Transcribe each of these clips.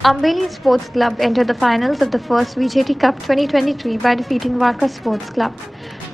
Ambelim Sports Club entered the finals of the first VJT Cup 2023 by defeating Varca Sports Club.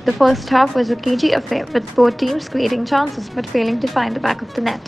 The first half was a cagey affair with both teams creating chances but failing to find the back of the net.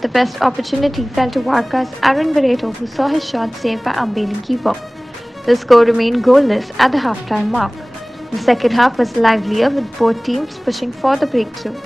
The best opportunity fell to Varca's Aaron Barreto who saw his shot saved by Ambelim keeper. The score remained goalless at the halftime mark. The second half was livelier with both teams pushing for the breakthrough.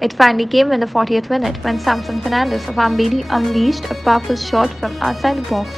It finally came in the 40th minute when Samson Fernandez of Ambelim unleashed a powerful shot from outside the box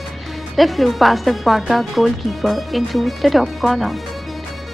that flew past the Varca goalkeeper into the top corner.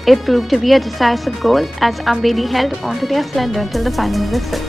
It proved to be a decisive goal as Ambelim held onto their slender till the final whistle.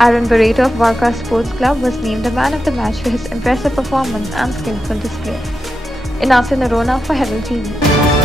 Aaron Barreto of Varca Sports Club was named the man of the match for his impressive performance and skillful display. Inasa Noronha for Herald TV.